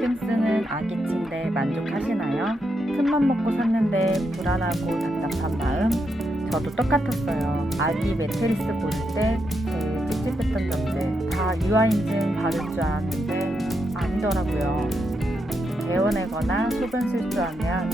지금 쓰는 아기 침대 만족하시나요? 틈만 먹고 샀는데 불안하고 답답한 마음 저도 똑같았어요. 아기 매트리스 고를 때 제일 찝찝했던 점들 다 유아 인증 받을 줄 알았는데 아니더라고요. 개워내거나 소변 실수하면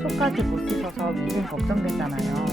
속까지 못 씻어서 위생 걱정되잖아요.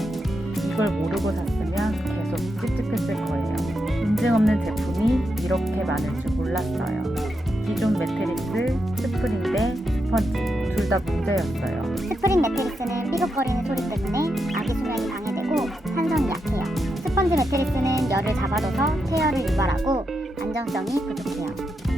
이걸 모르고 샀으면 계속 찝찝했을 거예요. 인증 없는 제품이 이렇게 많을 줄 몰랐어요. 기존 매트리스, 스프린데, 스펀지 둘다 문제였어요. 스프린 매트리스는 삐걱거리는 소리 때문에 아기 수면이 방해되고 탄성이 약해요. 스펀지 매트리스는 열을 잡아줘서 체열을 유발하고 안정성이 부족해요.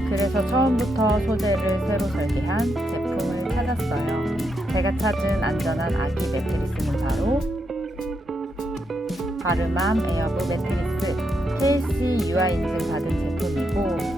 그래서 처음부터 소재를 새로 설계한 제품을 찾았어요. 제가 찾은 안전한 아기 매트리스는 바로 바르맘 에어브 매트리스 KC UI 인증 받은 제품이고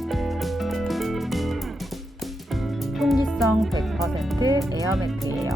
통기성 100% 에어매트예요.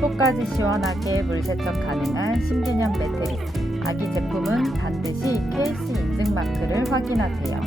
속까지 시원하게 물 세척 가능한 신개념 매트리스. 아기 제품은 반드시 KC 인증 마크를 확인하세요.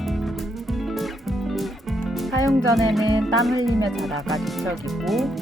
사용 전에는 땀 흘리며 자다가 뒤척이고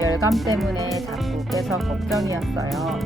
열감 때문에 자꾸 깨서 걱정이었어요.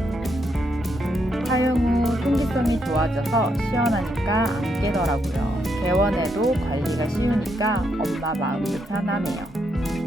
사용 후 통기성이 좋아져서 시원하니까 안 깨더라고요. 개원해도 관리가 쉬우니까 엄마 마음도 편하네요.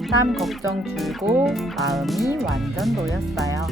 땀 걱정 줄고 마음이 완전 놓였어요.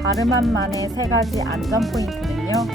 바르만만의 세 가지 안전 포인트는요.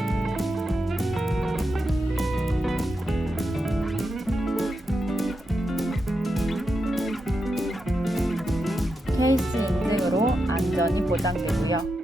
케이스 인증으로 안전이 보장되고요.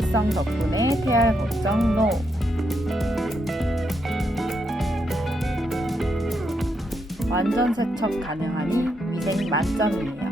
통기성 덕분에 태알 걱정 노. 완전 세척 가능하니 위생 만점이에요.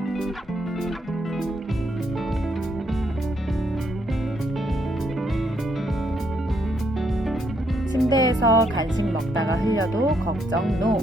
침대에서 간식 먹다가 흘려도 걱정 노.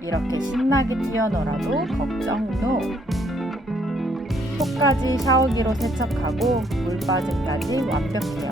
이렇게 신나게 뛰어놀아도 걱정 노. 속까지 샤워기로 세척하고 물 빠짐까지 완벽해요.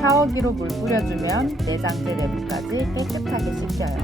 샤워기로 물 뿌려주면 내장재 내부까지 깨끗하게 씻겨요.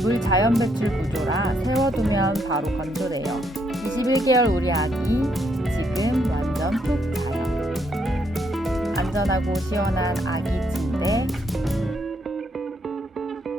물 자연 배출 구조라 세워두면 바로 건조돼요. 21개월 우리 아기 지금 완전 푹 자요. 안전하고 시원한 아기 침대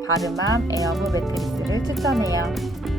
바르맘 에어무 매트리스를 추천해요.